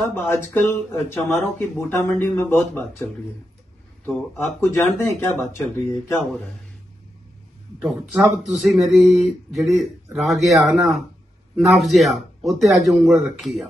आजकल अ, चमारों की बूटा मंडी में बहुत बात चल रही है तो आप कुछ जानते हैं क्या बात चल रही है क्या हो रहा है ਡਾਕਟਰ ਸਾਹਿਬ ਤੁਸੀਂ ਮੇਰੀ ਜਿਹੜੀ ਰਾਗ ਆ ਨਾ ਨਬਜ਼ ਆ ਉੱਤੇ ਅੱਜ ਉਂਗਲ ਰੱਖੀ ਆ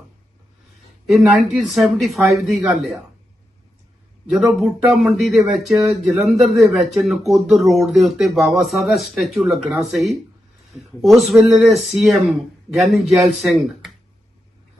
ਇਹ 1975 ਦੀ ਗੱਲ ਆ ਜਦੋਂ ਬੂਟਾ ਮੰਡੀ ਦੇ ਵਿੱਚ ਜਲੰਧਰ ਦੇ ਵਿੱਚ ਨਕੋਦਰ ਰੋਡ ਦੇ ਉੱਤੇ ਬਾਬਾ ਸਾਹਿਬ ਦਾ ਸਟੈਚੂ ਲੱਗਣਾ ਸੀ ਉਸ ਵੇਲੇ ਦੇ ਸੀਐਮ ਗਿਆਨੀ ਜੈਲ ਸਿੰਘ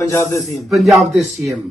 ਪੰਜਾਬ ਦੇ ਸੀਐਮ ਪੰਜਾਬ ਦੇ ਸੀਐਮ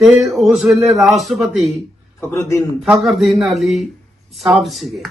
ਤੇ ਉਸ ਵੇਲੇ ਰਾਸ਼ਟਰਪਤੀ ਫਕਰੁਦੀਨ ਫਕਰਦੀਨ ਅਲੀ ਸਾਹਿਬ ਸੀਗੇ।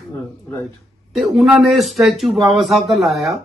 ਰਾਈਟ ਤੇ ਉਹਨਾਂ ਨੇ ਸਟੈਚੂ ਬਾਬਾ ਸਾਹਿਬ ਦਾ ਲਾਇਆ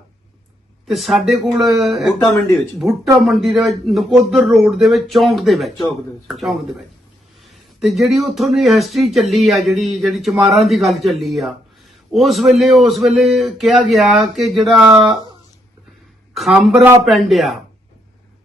ਤੇ ਸਾਡੇ ਕੋਲ ਬੂਟਾ ਮੰਡੀ ਵਿੱਚ। ਬੂਟਾ ਮੰਡੀ ਦੇ ਨਕੋਦਰ ਰੋਡ ਦੇ ਵਿੱਚ ਚੌਂਕ ਦੇ ਵਿੱਚ। ਚੌਂਕ ਦੇ ਵਿੱਚ ਚੌਂਕ ਦੇ ਵਿੱਚ। ਤੇ ਜਿਹੜੀ ਉੱਥੋਂ ਦੀ ਹਿਸਟਰੀ ਚੱਲੀ ਆ ਜਿਹੜੀ ਜਿਹੜੀ ਚਮਾਰਾਂ ਦੀ ਗੱਲ ਚੱਲੀ ਆ ਉਸ ਵੇਲੇ ਉਸ ਵੇਲੇ ਕਿਹਾ ਗਿਆ ਕਿ ਜਿਹੜਾ ਖਾਂਬਰਾ ਪਿੰਡ ਆ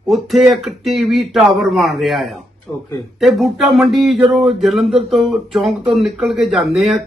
ਉੱਥੇ ਇੱਕ ਟੀਵੀ ਟਾਵਰ ਬਣ ਰਿਹਾ ਆ। ਓਕੇ ਤੇ ਬੂਟਾ ਮੰਡੀ ਜਦੋਂ ਜਲੰਧਰ ਤੋਂ ਚੌਂਕ ਤੋਂ ਨਿਕਲ ਕੇ ਜਾਂਦੇ ਆ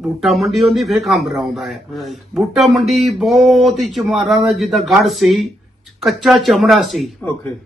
ਬੂਟਾ ਮੰਡੀ ਹੁੰਦੀ ਫੇਰ ਖਾਂਬਰਾ ਆਉਂਦਾ ਹੈ ਬੂਟਾ ਮੰਡੀ ਬਹੁਤ ਹੀ ਚਮਾਰਾਂ ਦਾ ਜਿੱਦਾਂ ਗੜ ਸੀ ਕੱਚਾ ਚਮੜਾ ਸੀ। ਓਕੇ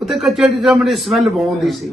ਉੱਥੇ ਕੱਚੇ ਚਮੜੇ ਸਮੈਲ ਬਹੁੰਦੀ ਸੀ।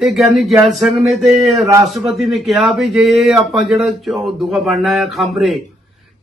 ਤੇ ਗਿਆਨੀ ਜੈਲ ਸਿੰਘ ਨੇ ਤੇ ਰਾਸ਼ਟਰਪਤੀ ਨੇ ਕਿਹਾ ਵੀ ਜੇ ਆਪਾਂ ਜਿਹੜਾ ਚੌ- ਦੂਆ ਬਣਨਾ ਆ ਖਾਂਬਰੇ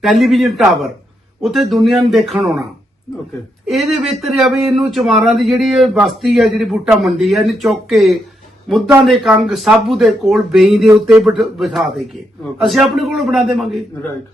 ਟੈਲੀਵਿਜ਼ਨ ਟਾਵਰ ਉੱਥੇ ਦੁਨੀਆ ਨੂੰ ਦੇਖਣ ਆਉਣਾ। ਓਕੇ ਇਹਦੇ ਵਿੱਚ ਰਿਹਾ ਵੀ ਇਹਨੂੰ ਚਮਾਰਾਂ ਦੀ ਜਿਹੜੀ ਇਹ ਬਸਤੀ ਹੈ ਜਿਹੜੀ ਬੂਟਾ ਮੰਡੀ ਹੈ ਇਹਨੂੰ ਚੁੱਕ ਕੇ ਮੁੱਦਾਂ ਦੇ ਕੰਗ ਸਾਬੂ ਦੇ ਕੋਲ ਬੇਈ ਦੇ ਉੱਤੇ ਬਿਠਾ ਦੇ ਕੇ। ਅਸੀਂ ਆਪਣੇ ਕੋਲ ਬਣਾ ਦੇਵਾਂਗੇ। ਰਾਈਟ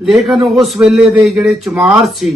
ਲੇਕਿਨ ਉਸ ਵੇਲੇ ਦੇ ਜਿਹੜੇ ਚਮਾਰ ਸੀ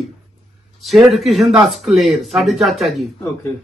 ਸੇਠ ਕਿਸ਼ਨ ਦਾਸ ਕਲੇਰ ਸਾਡੇ ਚਾਚਾ ਜੀ। ਓਕੇ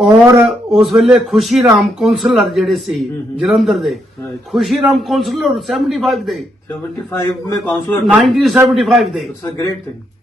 ਔਰ ਉਸ ਵੇਲੇ ਖੁਸ਼ੀ ਰਾਮ ਕਾਉਂਸਲਰ ਜਿਹੜੇ ਸੀ ਜਲੰਧਰ ਦੇ। ਖੁਸ਼ੀ ਰਾਮ ਕਾਉਂਸਲਰ 75 ਦੇ। 75 ਮੇ ਕਾਉਂਸਲਰ 1975 ਦੇ।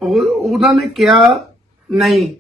ਉਹਨਾਂ ਨੇ ਕਿਹਾ ਨਹੀਂ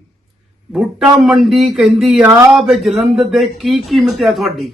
ਬੂਟਾ ਮੰਡੀ ਕਹਿੰਦੀ ਆ ਵੀ ਜਲੰਧਰ ਦੇ ਕੀ ਕੀਮਤ ਹੈ ਤੁਹਾਡੀ?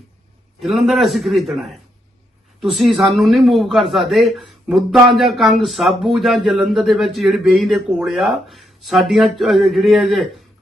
ਜਲੰਧਰ ਅਸੀਂ ਖਰੀਦਣਾ ਹੈ। ਤੁਸੀਂ ਸਾਨੂੰ ਨਹੀਂ ਮੂਵ ਕਰ ਸਕਦੇ। ਮੁੱਦਾ ਜਾਂ ਕੰਗ ਸਾਬੂ ਜਾਂ ਜਲੰਧਰ ਦੇ ਵਿੱਚ ਜਿਹੜੀ ਬੇਈ ਦੇ ਕੋਲ ਆ ਸਾਡੀਆਂ ਜਿਹੜੀਆਂ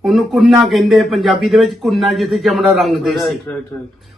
ਉਹਨੂੰ ਕੁੰਨਾ ਕਹਿੰਦੇ ਪੰਜਾਬੀ ਦੇ ਵਿੱਚ ਕੁੰਨਾ ਜਿੱਥੇ ਚਮੜਾ ਰੰਗਦੇ ਸੀ। ਰਾਈਟ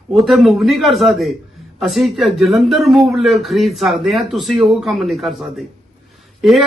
ਉਥੇ ਮੂਵ ਨਹੀਂ ਕਰ ਸਕਦੇ। ਅਸੀਂ ਜਲੰਧਰ ਮੂਵ ਖਰੀਦ ਸਕਦੇ ਆ ਤੁਸੀਂ ਉਹ ਕੰਮ ਨਹੀਂ ਕਰ ਸਕਦੇ। ਇਹ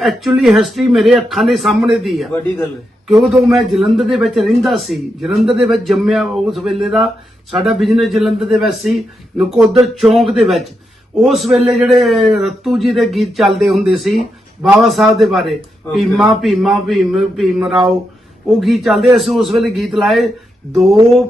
ਐਕਚੁਅਲੀ ਹਿਸਟਰੀ ਮੇਰੇ ਅੱਖਾਂ ਦੇ ਸਾਹਮਣੇ ਦੀ ਆ। ਵੱਡੀ ਗੱਲ ਕਿ ਉਦੋਂ ਮੈਂ ਜਲੰਧਰ ਦੇ ਵਿੱਚ ਰਹਿੰਦਾ ਸੀ। ਜਲੰਧਰ ਦੇ ਵਿੱਚ ਜੰਮਿਆ ਉਸ ਵੇਲੇ ਦਾ ਸਾਡਾ ਬਿਜ਼ਨਸ ਜਲੰਧਰ ਦੇ ਵਿੱਚ ਸੀ ਨਕੋਦਰ ਚੌਂਕ ਦੇ ਵਿੱਚ। ਉਸ ਵੇਲੇ ਜਿਹੜੇ ਰੱਤੂ ਜੀ ਦੇ ਗੀਤ ਚੱਲਦੇ ਹੁੰਦੇ ਸੀ ਬਾਬਾ ਸਾਹਿਬ ਦੇ ਬਾਰੇ। ਭੀਮਾ ਭੀਮਾ ਭੀਮ ਭੀਮ ਰਾਓ ਉਹ ਗੀਤ ਚੱਲਦੇ ਅਸੀਂ ਉਸ ਵੇਲੇ ਗੀਤ ਲਾਏ ਦੋ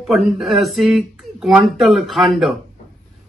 ਅਸੀਂ ਕੁਆਂਟਲ ਖੰਡ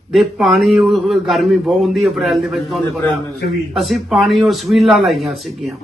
ਦੇ ਪਾਣੀ ਉਹ ਗਰਮੀ ਬਹੁਤ ਹੁੰਦੀ ਅਪ੍ਰੈਲ ਦੇ ਵਿੱਚ ਤੁਹਾਨੂੰ ਪਤਾ। ਅਸੀਂ ਪਾਣੀ ਉਹ ਸਵੀਲਾਂ ਲਾਈਆਂ ਸੀਗੀਆਂ।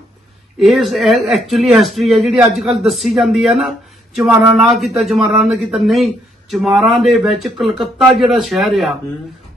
ਇਹ ਐਕਚੁਅਲੀ ਹਿਸਟਰੀ ਹੈ ਜਿਹੜੀ ਅੱਜ ਕੱਲ ਦੱਸੀ ਜਾਂਦੀ ਹੈ ਨਾ ਚਮਾਰਾਂ ਨਾ ਕੀਤਾ ਚਮਾਰਾਂ ਨੇ ਕੀਤਾ। ਨਹੀਂ ਚਮਾਰਾਂ ਦੇ ਵਿੱਚ ਕਲਕੱਤਾ ਜਿਹੜਾ ਸ਼ਹਿਰ ਆ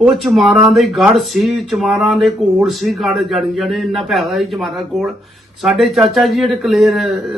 ਉਹ ਚਮਾਰਾਂ ਦੇ ਗੜ ਸੀ ਚਮਾਰਾਂ ਦੇ ਕੋਲ ਸੀ ਗੜ ਜਣ ਜਣੇ ਇੰਨਾ ਪੈਸਾ ਸੀ ਚਮਾਰਾਂ ਕੋਲ। ਸਾਡੇ ਚਾਚਾ ਜੀ ਜਿਹੜੇ ਕਲੇਰ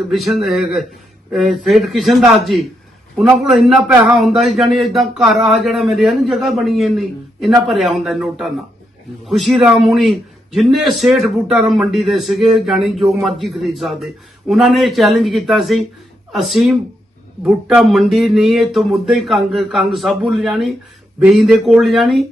ਵਿਸ਼ਨ ਸੇਠ ਕਿਸ਼ਨ ਦਾਸ ਜੀ ਉਹਨਾਂ ਕੋਲ ਇੰਨਾ ਪੈਸਾ ਹੁੰਦਾ ਸੀ ਜਾਨੀ ਇਦਾਂ ਘਰ ਆ ਜਿਹੜਾ ਮੇਰੇ ਆ ਨਾ ਜਗ੍ਹਾ ਬਣੀ ਇੰਨੀ ਇੰਨਾ ਭਰਿਆ ਹੁੰਦਾ ਨੋਟਾਂ ਨਾਲ। ਖੁਸ਼ੀ ਰਾਮ ਹੁਣੀ ਜਿੰਨੇ ਸੇਠ ਬੂਟਾ ਰਾਮ ਮੰਡੀ ਦੇ ਸੀਗੇ ਜਾਨੀ ਜੋ ਮਰਜ਼ੀ ਖਰੀਦ ਸਕਦੇ ਉਹਨਾਂ ਨੇ ਚੈਲੰਜ ਕੀਤਾ ਸੀ ਅਸੀਂ ਬੂਟਾ ਮੰਡੀ ਨਹੀਂ ਇਹ ਤੋਂ ਮੁੱਦੇ ਕੰਗ ਕੰਗ ਸਾਬੂ ਲਿਜਾਣੀ ਬੇਈ ਦੇ ਕੋਲ ਲਿਜਾਣੀ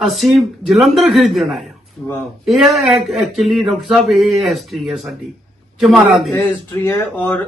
ਅਸੀਂ ਜਲੰਧਰ ਖਰੀਦਣਾ ਹੈ। ਵਾਹ ਇਹ ਐਕਚੁਅਲੀ ਡਾਕਟਰ ਸਾਹਿਬ ਇਹ ਹਿਸਟਰੀ ਹੈ ਸਾਡੀ ਚਮਾਰਾ ਦੀ। ਹਿਸਟਰੀ ਹੈ ਔਰ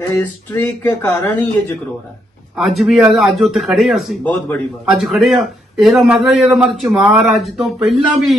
ਇਹ ਹਿਸਟਰੀ ਕੇ ਕਾਰਨ ਹੀ ਇਹ ਜ਼ਿਕਰ ਹੋ। ਰਹਾ ਹੈ ਅੱਜ ਵੀ ਅੱਜ ਉੱਥੇ ਖੜੇ ਆ ਅਸੀਂ। ਬਹੁਤ ਬੜੀ ਬਾਤ। ਅੱਜ ਖੜੇ ਆ ਇਹਦਾ ਮਤਲਬ ਇਹਦਾ ਮਤਲਬ ਚਮਾਰ ਅੱਜ ਤੋਂ ਪਹਿਲਾਂ ਵੀ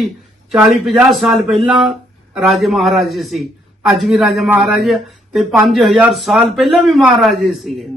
40 50 ਸਾਲ ਪਹਿਲਾਂ ਰਾਜੇ ਮਹਾਰਾਜੇ ਸੀ। ਅੱਜ ਵੀ ਰਾਜਾ ਮਹਾਰਾਜ ਤੇ 5000 ਸਾਲ ਪਹਿਲਾਂ ਵੀ ਮਹਾਰਾਜੇ ਸੀਗੇ।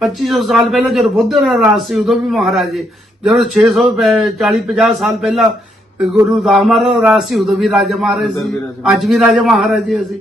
2500 ਸਾਲ ਪਹਿਲਾਂ ਜਦੋਂ ਬੁੱਧ ਦਾ ਰਾਜ ਸੀ ਉਦੋਂ ਵੀ ਮਹਾਰਾਜੇ ਜਦੋਂ 600 40 50 ਸਾਲ ਪਹਿਲਾਂ ਗੁਰੂ ਦਾਮਰ ਰਾਜ ਸੀ ਉਦੋਂ ਵੀ ਰਾਜਾ ਮਹਾਰਾਜ ਸੀ। ਅੱਜ ਵੀ ਰਾਜਾ ਮਹਾਰਾਜੇ ਅਸੀਂ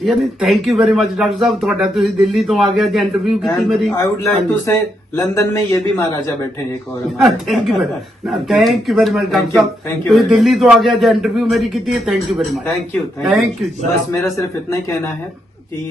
ਠੀਕ ਹੈ ਨਹੀਂ thank you very much doctor sahib ਤੁਹਾਡਾ ਤੁਸੀਂ ਦਿੱਲੀ ਤੋਂ ਆ ਗਿਆ ਜੀ ਇੰਟਰਵਿਊ ਕੀਤੀ ਮੇਰੀ I would like to say London में ये भी महाराजा बैठे हैं एक और हमारे। Thank you very thank you very much Thank doctor you, sahib thank you ਤੁਸੀਂ very ਦਿੱਲੀ ਤੋਂ ਆ ਗਿਆ ਜੇ ਇੰਟਰਵਿਊ ਮੇਰੀ ਕੀਤੀ ਹੈ thank you very much thank you Thank you, sir. बस मेरा सिर्फ इतना ही कहना है कि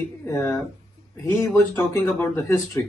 he was talking about the history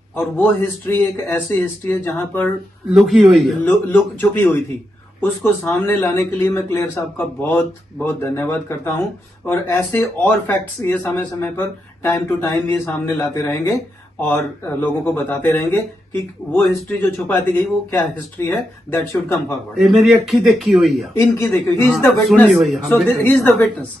और वो हिस्ट्री एक ऐसी हिस्ट्री है जहां पर ਲੁਕੀ ਹੋਈ ਹੈ लु- लुक छुपी हुई थी उसको सामने लाने के लिए मैं क्लेयर साहब का बहुत बहुत धन्यवाद करता हूँ। और ऐसे और फैक्ट्स ये समय समय पर टाइम टू टाइम ये सामने लाते रहेंगे और लोगों को बताते रहेंगे कि वो हिस्ट्री जो छुपाती गई वो क्या हिस्ट्री है दैट शुड कम फॉरवर्ड ये मेरी अखी देखी हुई है। इनकी देखी हुई is the witness so is the witness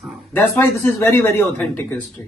that's why this is very very authentic history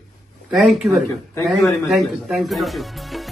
thank you very thank you very much thank you